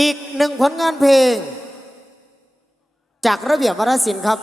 อีกหนึ่งผลงานเพลง จากระเบียบวรศิลป์ครับ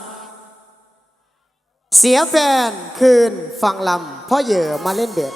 เสียแฟนคืนฟังลำพ่อเหยื่อมาเล่นเบส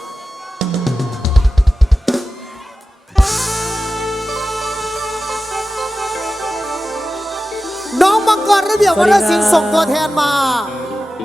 น้องมังกรระเบียบวรศิลป์ส่งตัวแทนมา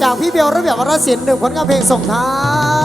จากพี่เบลระเบียบวรศิลป์หนึ่งผลงานเพลงส่งท้า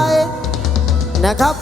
ยนะครับ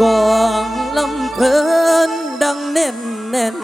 กองลำเพลินดังแน่นแน่น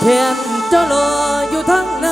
แทนเจ้ารออยู่ทางใน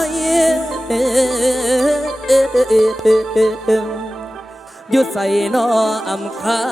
อยู่ใส่นออำคา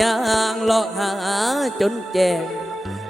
ยางเลาะหาจนแจง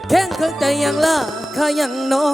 แข้งเครื่องใจยังล่ะข้ายังนอ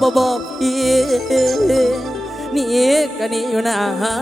บ่บอกพี่ นี่ก็นี่อยู่หน้าหา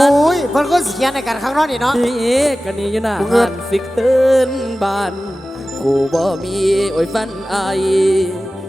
บุ้ยเพิ่นก็เสียในการข้างนอกนี่เนาะ นี่กันนี่อยู่หน้าเงินหันสิคืนบ้านกูบ่มีโอ้ยฟันอาย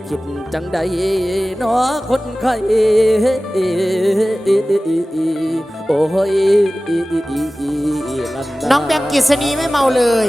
คิดจังใดหนอคนไข้โอ้ยลันดาน้องแบมกิษณีไม่เมาเลย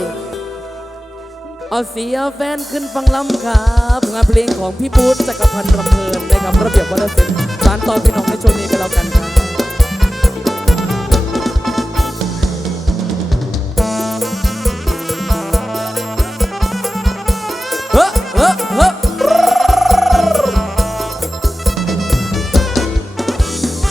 เอาเสียแฟนขึ้นฟังลำครับงานเพลงของพี่บูธจักรพันธ์รำเพลินนะครับระเบียบวัฒนศิลป์สารตอพี่น้องในช่วงนี้กันแล้วกันครับ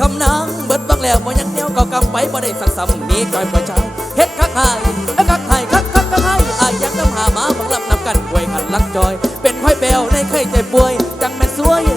คำนางเบิดบังแล้วบ่ยังแนวก่ากำไปบ่ได้สักซ้ำนี่ก่อยปล่อยเช้าเฮ็ดคักหายเฮ็ดคักห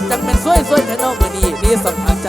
จังแม่นสวยสวยแท้น้องมือนี้นี่สัมผัสใจ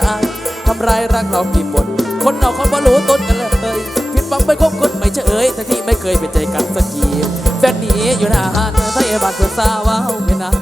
ทำร้ายรักเรากี่บนคนเราเขาบ่รู้ต้นกันเลยผิดหวังไปคบคนไม่เฉยทั้งที่ไม่เคยเป็นใจกันสักทีแฟนหนีอยู่หน้าห้านไทยบ้านเพื่อนสาวว้าวเป็นนะ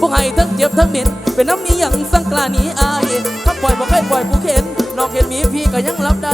พวกให้ทั้งเจ็บทั้งเหม็นเป็นน้ำนี้ยังสังกลาหนีอายถ้าปล่อยบอกให้ปล่อยผู้เข็นนอกเห็นมีพี่ก็ยังรับได้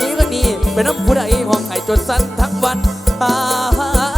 นี่ก็นี่เป็นน้ำผู้ใดห้องไห้จนสั้นทั้งวันทา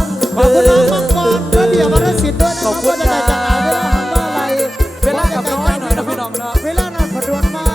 งขอบคุณมาก รถมา